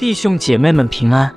弟兄姐妹们平安。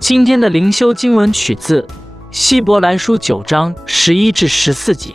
今天的灵修经文取自希伯来书九章十一至十四节。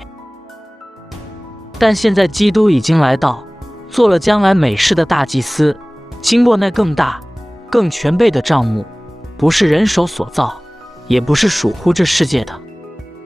但现在基督已经来到，做了将来美事的大祭司，经过那更大、更全备的账目，不是人手所造，也不是属乎这世界的，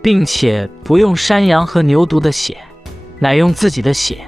并且不用山羊和牛犊的血，乃用自己的血，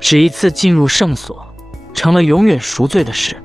只一次进入圣所，成了永远赎罪的事。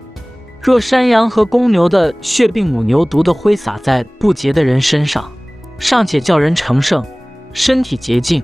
若山羊和公牛的血，并母牛犊的灰洒在不洁的人身上，尚且叫人成圣，身体洁净。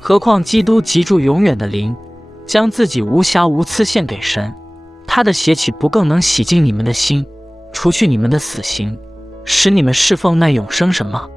何况基督极住永远的灵，将自己无瑕无疵献给神，他的血岂不更能洗净你们的心，除去你们的死刑，使你们侍奉那永生神吗？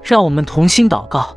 让我们同心祷告，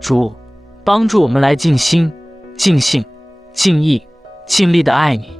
主帮助我们来尽心、尽性、尽意、尽力的爱你。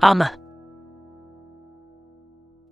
阿门。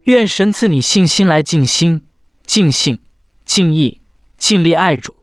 愿神赐你信心来静心。尽性、尽意、尽力爱主，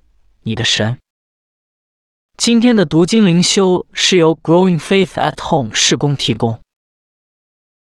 你的神。今天的读经灵修是由 Growing Faith at Home 施工提供。